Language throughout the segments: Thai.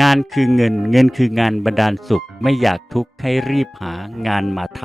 งานคือเงิน เงินคืองานบันดาลสุข ไม่อยากทุกข์ให้รีบหางานมาท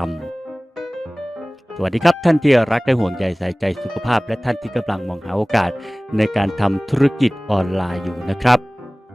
ำ สวัสดีครับท่านที่รักและห่วงใยใส่ใจสุขภาพ และท่านที่กำลังมองหาโอกาสในการทำธุรกิจออนไลน์อยู่นะครับ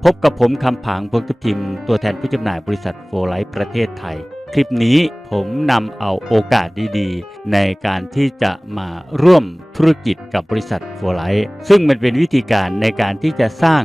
พบกับผมคำผางพงทุพิม ตัวแทนผู้จำหน่ายบริษัทโฟไลท์ประเทศไทย คลิปนี้ผมนำเอาโอกาสดีๆ ในการที่จะมาร่วมธุรกิจกับบริษัทโฟไลท์ซึ่งมันเป็นวิธีการในการที่จะสร้าง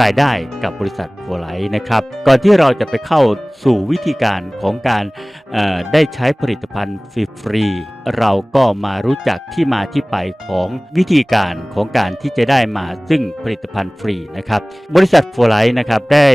รายได้กับบริษัทโฟไลท์นะครับ ก่อนที่เราจะไปเข้าสู่วิธีการของการได้ใช้ผลิตภัณฑ์ฟรีๆเราก็มารู้จักที่มาที่ไปของวิธีการของการที่จะได้มาซึ่งผลิตภัณฑ์ฟรีนะครับ บริษัทโฟไลท์นะครับได้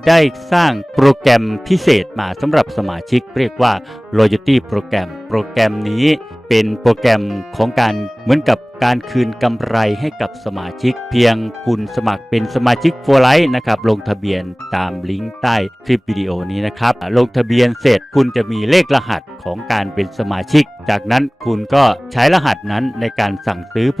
ได้สร้างโปรแกรมพิเศษมาสำหรับสมาชิก เรียกว่า loyalty โปรแกรมโปรแกรมนี้เป็นโปรแกรมของการเหมือนกับการคืนกำไรให้กับสมาชิก เพียงคุณสมัครเป็นสมาชิกโฟไลท์นะครับ ลงทะเบียนตามลิงก์ใต้คลิปวิดีโอนี้นะครับ ลงทะเบียนเสร็จคุณจะมีเลขรหัส ของการเป็นสมาชิก จากนั้นคุณก็ใช้รหัสนั้นในการสั่งซื้อผ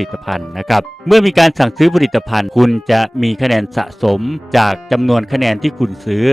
ลิตภัณฑ์นะครับ เมื่อมีการสั่งซื้อผลิตภัณฑ์ คุณจะมีคะแนนสะสมจากจำนวนคะแนนที่คุณซื้อ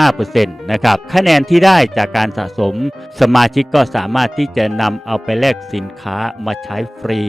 15%นะครับ คะแนนที่ได้จากการสะสม สมาชิกก็สามารถที่จะนำเอาไปแลกสินค้ามาใช้ฟรี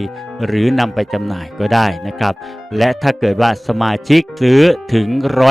หรือนำไปจำหน่ายก็ได้นะครับ และถ้าเกิดว่าสมาชิกซื้อถึง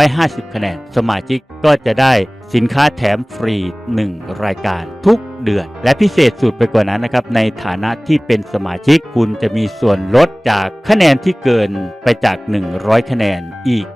150 คะแนน สมาชิกก็จะได้สินค้าแถมฟรี 1 รายการทุก เดือน และพิเศษสุดไปกว่านั้นนะครับในฐานะที่เป็นสมาชิกคุณจะมีส่วนลดจากคะแนนที่เกินไปจาก 100 คะแนนอีก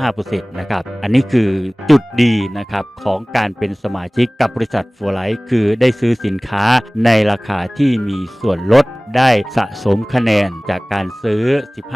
25%นะครับอันนี้คือจุดดีนะครับของการเป็นสมาชิกกับบริษัทฟัวไลท์คือได้ซื้อสินค้าในราคาที่มีส่วนลดได้สะสมคะแนนจากการซื้อ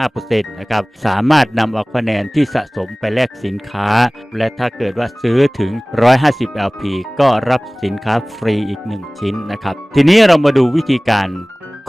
15%นะครับ สามารถนำเอาคะแนนที่สะสมไปแลกสินค้า และถ้าเกิดว่าซื้อถึง 150 LP ก็รับสินค้าฟรีอีก 1 ชิ้นนะครับ ทีนี้เรามาดูวิธีการ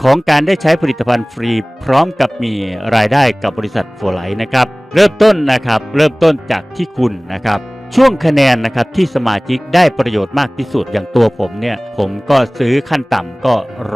ของการได้ใช้ผลิตภัณฑ์ฟรี พร้อมกับมีรายได้กับบริษัทโฟไลท์นะครับ เริ่มต้นนะครับ เริ่มต้นจากที่คุณนะครับ ช่วงคะแนนนะครับที่สมาชิกได้ประโยชน์มากที่สุดอย่างตัวผมเนี่ย ผมก็ซื้อขั้นต่ำก็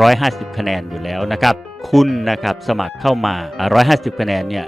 150 คะแนนอยู่แล้วนะครับ คุณนะครับสมัครเข้ามา 150 คะแนนเนี่ย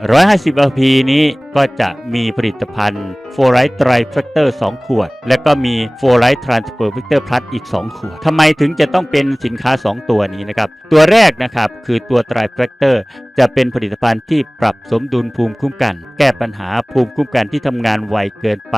150 LP นี้ก็จะมีผลิตภัณฑ์ f o r i t e Trifactor 2 ขวด และก็มี f o r i t e Transfer Factor Plus อีก 2 ขวดทำไมถึงจะต้องเป็นสินค้า 2 ตัวนี้นะครับ ตัวแรกนะครับคือตัว Trifactor จะเป็นผลิตภัณฑ์ที่ปรับสมดุลภูมิคุ้มกัน แก้ปัญหาภูมิคุ้มกันที่ทำงานไวเกินไป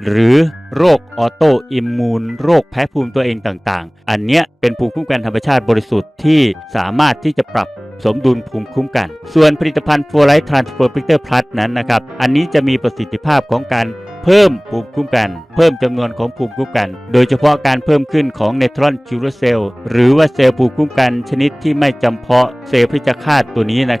หรือโรคออโตอิมมูนโรคแพ้ภูมิตัวเองต่างๆ อันเนี้ยเป็นภูมิคุ้มกันธรรมชาติบริสุทธิ์ที่สามารถที่จะปรับสมดุลภูมิคุ้มกัน ส่วนผลิตภัณฑ์ f o r i t e Transfer Factor Plus นั้นนะครับ อันนี้จะมีประสิทธิภาพของการ เพิ่มภูมิคุ้มกัน เพิ่มจำนวนของภูมิคุ้มกัน โดยเฉพาะการเพิ่มขึ้นของเนทรอนคิวรเซลหรือว่าเซลล์ภูมิคุ้มกันชนิดที่ไม่จำเพาะเซลล์พิจฆาตตัวนี้นะ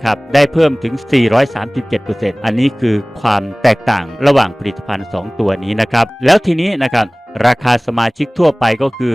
ครับ ได้เพิ่มถึง 437%อันนี้คือความแตกต่างระหว่างผลิตภัณฑ์ 2 ตัวนี้นะครับ แล้วทีนี้นะครับราคาสมาชิกทั่วไปก็คือ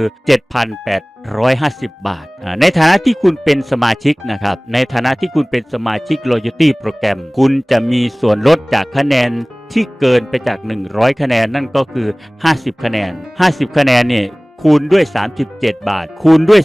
7,850 บาท ในฐานะที่คุณเป็นสมาชิกนะครับ ในฐานะที่คุณเป็นสมาชิก Loyalty โปรแกรมคุณจะมีส่วนลดจากคะแนน ที่เกินไปจาก 100 คะแนนนั่นก็คือ 50 คะแนน 50 คะแนนเนี่ยคูณด้วย 37 บาท คูณด้วย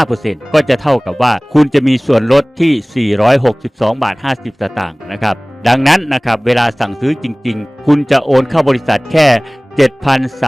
25%ก็จะเท่ากับว่า คุณจะมีส่วนลดที่ 462 บาท 50 สตางค์นะครับ ดังนั้นนะครับ เวลาสั่งซื้อจริง ๆ คุณจะโอนเข้าบริษัทแค่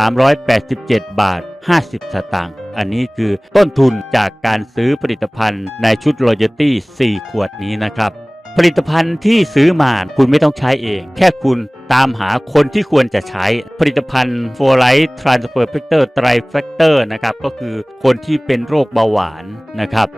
7,387 บาท 50 สตางค์ อันนี้คือต้นทุนจากการซื้อผลิตภัณฑ์ในชุด Loyalty 4 ขวดนี้นะครับ ผลิตภัณฑ์ที่ซื้อมาคุณไม่ต้องใช้เอง แค่คุณ ตามหาคนที่ควรจะใช้ผลิตภัณฑ์ f o r i t e Transfer Factor Trifactor นะครับก็คือคนที่เป็นโรคเบาหวานนะครับ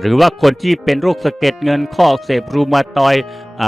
หรือว่าคนที่เป็นโรคสะเก็ดเงินข้อเสพรูมาตอย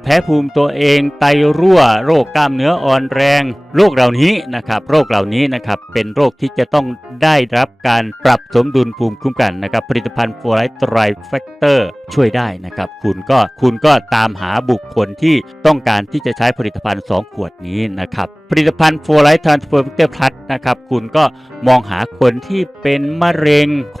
แพ้ภูมิตัวเองไตรั่ว โรคกล้ามเนื้ออ่อนแรง โรคเหล่านี้นะครับ โรคเหล่านี้นะครับเป็นโรคที่จะต้องได้รับการปรับสมดุลภูมิคุ้มกันนะครับ ผลิตภัณฑ์ f o r i t e Trifactor ช่วยได้นะครับ คุณก็คุณก็ตามหาบุคคลที่ต้องการที่จะใช้ผลิตภัณฑ์ 2 ขวดนี้นะครับ ลิตภัณฑ์ f o r i t e Transfer Factor Plus นะครับคุณก็มองหาคนที่เป็นมะเร็ง ค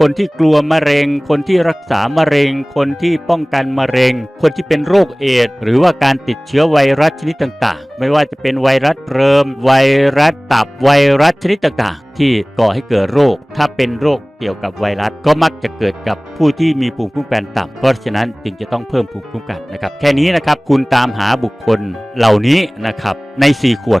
นที่กลัวมะเร็ง คนที่รักษามะเร็ง คนที่ป้องกันมะเร็ง คนที่เป็นโรคเอดส์หรือว่าการติดเชื้อไวรัสชนิดต่างๆ ไม่ว่าจะเป็นไวรัสเริม ไวรัสตับไวรัสชนิดต่าง ที่ก่อให้เกิดโรค ถ้าเป็นโรคเกี่ยวกับไวรัสก็มักจะเกิดกับผู้ที่มีภูมิคุ้มกันต่ำเพราะฉะนั้นจึงจะต้องเพิ่มภูมิคุ้มกันนะครับ แค่นี้นะครับคุณตามหาบุคคลเหล่านี้นะครับใน 4 ขวด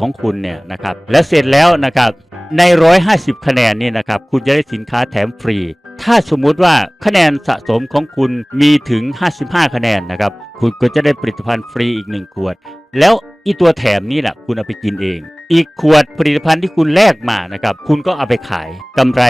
ของคุณเนี่ยนะครับและเสร็จแล้วนะครับใน 150 คะแนนนี่นะครับคุณจะได้สินค้าแถมฟรีถ้าสมมุติว่าคะแนนสะสมของคุณมีถึง 55 คะแนนนะครับ คุณก็จะได้ผลิตภัณฑ์ฟรีอีก 1 ขวด แล้วอีตัวแถมนี่แหละคุณเอาไปกินเอง อีกขวดผลิตภัณฑ์ที่คุณแลกมานะครับคุณก็เอาไปขายกำไร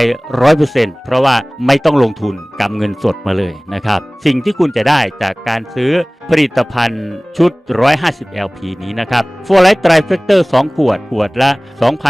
100%เพราะว่าไม่ต้องลงทุนกำเงินสดมาเลยนะครับ สิ่งที่คุณจะได้จากการซื้อผลิตภัณฑ์ชุด 150 LP นี้นะครับโฟร์ไลท์ไตรเฟกเตอร์ 2 ขวด ขวดละ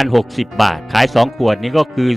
2,060 บาท ขาย 2 ขวดนี้ก็คือ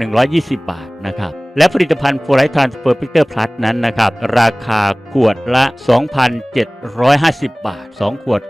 4,120 บาทนะครับ และผลิตภัณฑ์ f o r i g h t Transfer Picture Plus นั้นนะครับ ราคาขวดละ 2,750 บาท 2 ขวด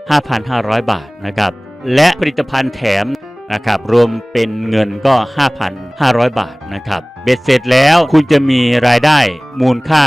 5,500 บาทนะครับ และผลิตภัณฑ์แถมนะครับรวมเป็นเงินก็ 5,500 บาทนะครับ เบ็ดเสร็จแล้วคุณจะมีรายได้มูลค่า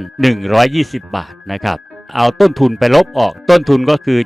15,120 บาทนะครับ เอาต้นทุนไปลบออกต้นทุนก็คือ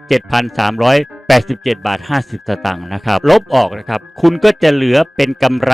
87 บาท 50 สตางค์นะครับ ลบออกนะครับ คุณก็จะเหลือเป็นกำไร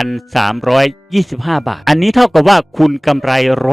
7,325 บาท อันนี้เท่ากับว่าคุณกำไร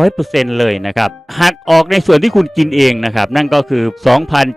100%เลยนะครับ หักออกในส่วนที่คุณกินเองนะครับ นั่นก็คือ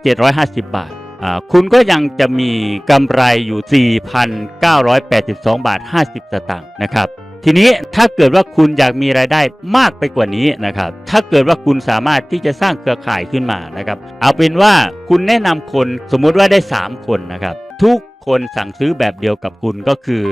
2,750 บาทอ่าคุณก็ยังจะมีกำไรอยู่ 4,982 บาท 50 สตางค์นะครับ ทีนี้ถ้าเกิดว่าคุณอยากมีรายได้มากไปกว่านี้นะครับ ถ้าเกิดว่าคุณสามารถที่จะสร้างเครือข่ายขึ้นมานะครับ เอาเป็นว่าคุณแนะนำคนสมมุติว่าได้ 3 คนนะครับ ทุก คนสั่งซื้อแบบเดียวกับคุณก็คือ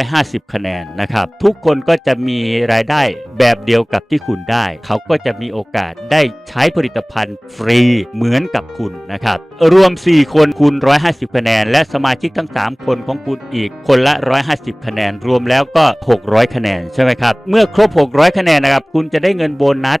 150 คะแนนนะครับทุกคนก็จะมีรายได้แบบเดียวกับที่คุณได้ เขาก็จะมีโอกาสได้ใช้ผลิตภัณฑ์ฟรีเหมือนกับคุณนะครับรวม 4 คนคูณ150 คะแนน และสมาชิกทั้ง 3 คนของคุณอีกคนละ 150 คะแนน รวมแล้วก็ 600 คะแนนใช่ไหมครับเมื่อครบ 600 คะแนนนะครับคุณจะได้เงินโบนัส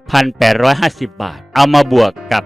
1,850 บาท เอามาบวกกับ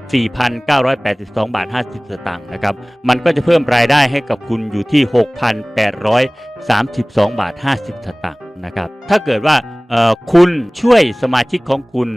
4,982 บาท 50 สตางค์นะครับมันก็จะเพิ่มรายได้ให้กับคุณอยู่ที่ที่ 6,832 บาท 50 สตางค์นะครับ ถ้าเกิดว่าคุณช่วยสมาชิกของคุณ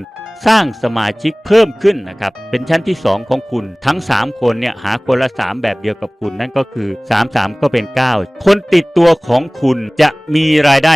สร้างสมาชิกเพิ่มขึ้นนะครับ เป็นชั้นที่ 2 ของคุณทั้ง 3 คนเนี่ยหาคนละ 3 แบบเดียวกับคุณนั่นก็คือ 3 3 ก็เป็น 9 คนติดตัวของคุณจะมีรายได้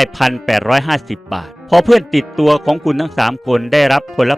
1,850 บาท พอเพื่อนติดตัวของคุณทั้ง 3 คนได้รับคนละ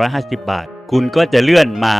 1,850 บาท คุณก็จะเลื่อนมา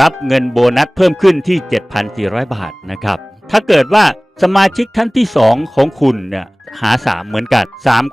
รับเงินโบนัสเพิ่มขึ้นที่ 7,400 บาทนะครับ ถ้าเกิดว่าสมาชิกท่านที่ 2 ของคุณเนี่ยหา 3 เหมือนกัน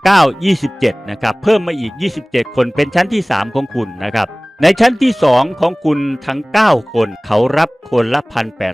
39 27 นะครับ เพิ่มมาอีก 27 คนเป็นชั้นที่ 3 ของคุณนะครับ ในชั้นที่ 2 ของคุณทั้ง 9 คน เขารับคนละ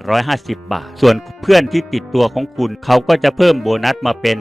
1,850 บาท ส่วนเพื่อนที่ติดตัวของคุณ เขาก็จะเพิ่มโบนัสมาเป็น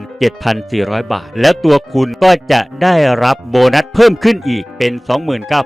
7,400 บาท แล้วตัวคุณก็จะได้รับโบนัสเพิ่มขึ้นอีกเป็น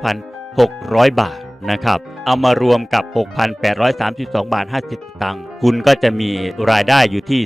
29,600 บาทนะครับ เอามารวมกับ 6,832 บาท 50ตางค์คุณก็จะมีรายได้อยู่ที่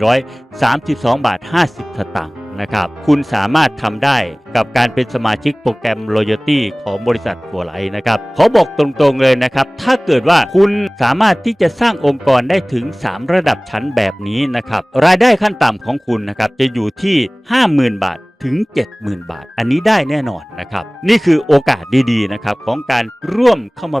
36,432 บาท 50 สตางค์นะครับ คุณสามารถทำได้กับการเป็นสมาชิกโปรแกรม Loyalty ของบริษัทฟัวไหลนะครับขอบอกตรงๆเลยนะครับ ถ้าเกิดว่าคุณสามารถที่จะสร้างองค์กรได้ถึง 3 ระดับชั้นแบบนี้นะครับ รายได้ขั้นต่ำของคุณนะครับจะอยู่ที่ 50,000 บาท ถึง 70,000 บาท อันนี้ได้แน่นอนนะครับ นี่คือโอกาสดีๆนะครับของการร่วมเข้ามา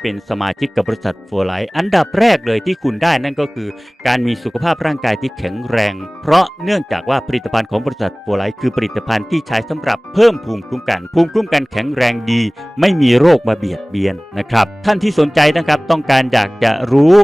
เป็นสมาชิกกับบริษัทฟัวไลท์อันดับแรกเลยที่คุณได้นั่นก็คือ การมีสุขภาพร่างกายที่แข็งแรง เพราะเนื่องจากว่าผลิตภัณฑ์ของบริษัทฟัวไลท์คือผลิตภัณฑ์ที่ใช้สำหรับเพิ่มภูมิคุ้มกัน ภูมิคุ้มกันแข็งแรงดี ไม่มีโรคมาเบียดเบียนนะครับ ท่านที่สนใจนะครับต้องการอยากจะรู้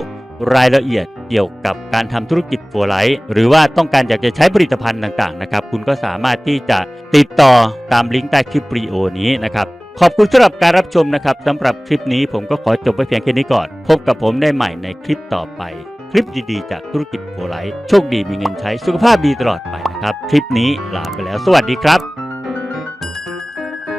รายละเอียด เกี่ยวกับการทำธุรกิจฟัวไลท์หรือว่าต้องการอยากจะใช้ผลิตภัณฑ์ต่างๆนะครับ คุณก็สามารถที่จะติดต่อตามลิงก์ใต้คลิปวิดีโอนี้นะครับขอบคุณสำหรับการรับชมนะครับสำหรับคลิปนี้ผมก็ขอจบไว้เพียงแค่นี้ก่อน พบกับผมได้ใหม่ในคลิปต่อไป คลิปดีๆ จากธุรกิจโฟไลท์โชคดีมีเงินใช้สุขภาพดีตลอดไปนะครับ คลิปนี้ลาไปแล้ว สวัสดีครับ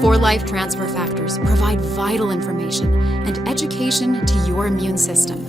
For Life Transfer Factors provide vital information and education to your immune system.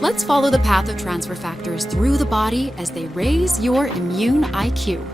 Let's follow the path of transfer factors through the body as they raise your immune IQ.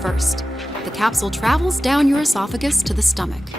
First, the capsule travels down your esophagus to the stomach.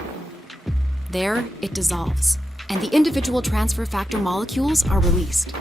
There, it dissolves, and the individual transfer factor molecules are released.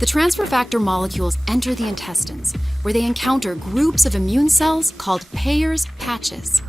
The transfer factor molecules enter the intestines, where they encounter groups of immune cells called Payer's patches.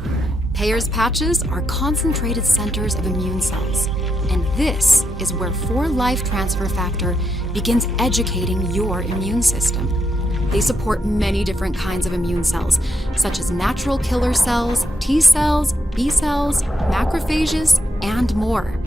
Payer's patches are concentrated centers of immune cells, and This is where 4 Life Transfer Factor begins educating your immune system. They support many different kinds of immune cells, such as natural killer cells, T cells, B cells, macrophages, and more.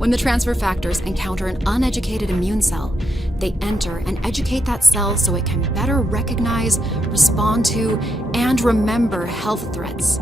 When the transfer factors encounter an uneducated immune cell, they enter and educate that cell so it can better recognize, respond to, and remember health threats.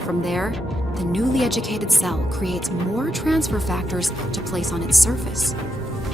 From there, the newly educated cell creates more transfer factors to place on its surface.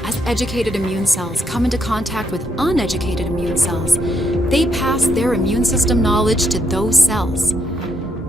As educated immune cells come into contact with uneducated immune cells, they pass their immune system knowledge to those cells.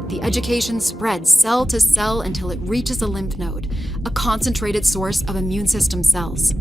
The education spreads cell to cell until it reaches a lymph node, a concentrated source of immune system cells.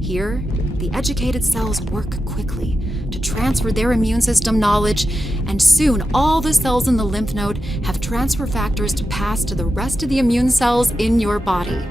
Here, the educated cells work quickly to transfer their immune system knowledge, and soon all the cells in the lymph node have transfer factors to pass to the rest of the immune cells in your body.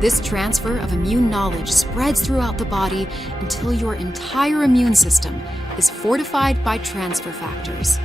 This transfer of immune knowledge spreads throughout the body until your entire immune system is fortified by transfer factors,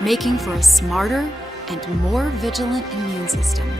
making for a smarter and more vigilant immune system.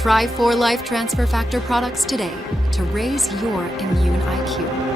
Try 4 Life Transfer Factor products today to raise your immune IQ.